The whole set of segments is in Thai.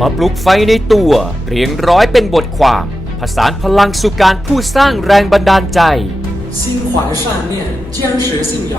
มาปลุกไฟในตัว เรียงร้อยเป็นบทความผสานพลังสู่การผู้สร้างแรงบันดาลใจ 心怀善念，坚持信仰，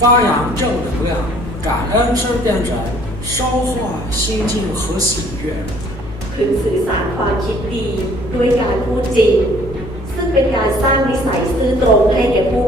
发扬正能量，感恩身边人，烧化心境和喜悦。 คือสื่อสารความคิดดีด้วยการพูดจริง ซึ่งเป็นการสร้างนิสัยซื่อตรงให้แก่ผู้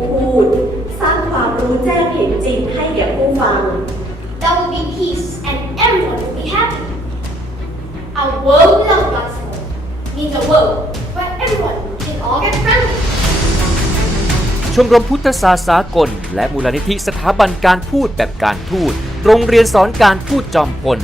ชมรมพุทธศาสากล และมูลนิธิสถาบันการพูดแบบการทูตโรงเรียนสอนการพูดจอมพล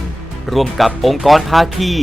ร่วมกับองค์กรภาคี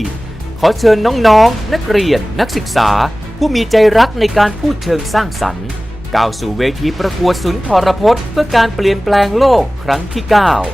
ขอเชิญน้องๆ นักเรียนนักศึกษา ผู้มีใจรักในการพูดเชิงสร้างสรรค์ก้าวสู่เวทีประกวดสุนทรพจน์ เพื่อการเปลี่ยนแปลงโลกครั้งที่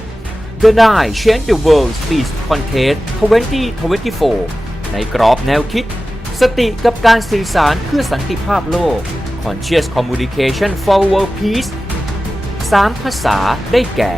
9 The Nine Change the World Speech Contest 2024 ในกรอบแนวคิด สติกับการสื่อสารเพื่อสันติภาพโลก Conscious Communication for World Peace 3 ภาษาได้แก่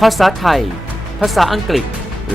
ภาษาไทย ภาษาอังกฤษ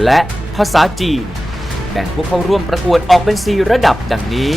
และภาษาจีน แบ่งผู้เข้าร่วมประกวดออกเป็น 4 ระดับดังนี้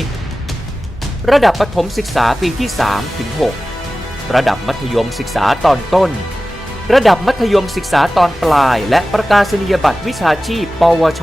ระดับประถมศึกษาปีที่ 3 ถึง 6 ระดับมัธยมศึกษาตอนต้น ระดับมัธยมศึกษาตอนปลาย และประกาศนียบัตรวิชาชีพ ปวช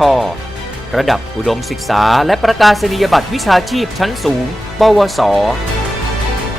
ระดับอุดมศึกษาและประกาศนียบัตรวิชาชีพชั้นสูง ปวส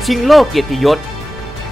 ชิงโลกเกียรติยศ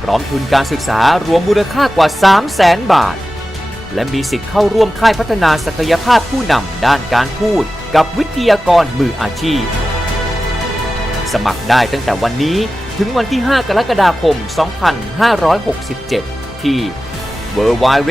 พร้อมทุนการศึกษารวมมูลค่ากว่า 3 0 0แสนบาท และมีสิทธิ์เข้าร่วมค่ายพัฒนาศักยภาพผู้นำด้านการพูด กับวิทยากรมืออาชีพ สมัครได้ตั้งแต่วันนี้ถึงวันที่ 5 กรกฎาคม 2567 ที่ www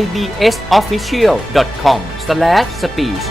ibsofficial.com/speech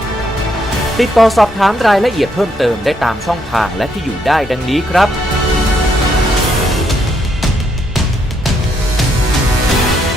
ติดต่อสอบถามรายละเอียดเพิ่มเติมได้ตามช่องทางและที่อยู่ได้ดังนี้ครับ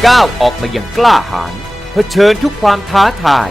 ก้าวออกมาอย่างกล้าหาญเผชิญทุกความท้าทาย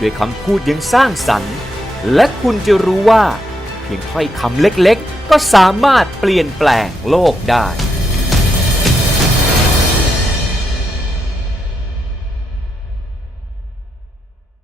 ด้วยคำพูดยังสร้างสรรค์ และคุณจะรู้ว่า เพียงถ้อยคำเล็กๆ ก็สามารถเปลี่ยนแปลงโลกได้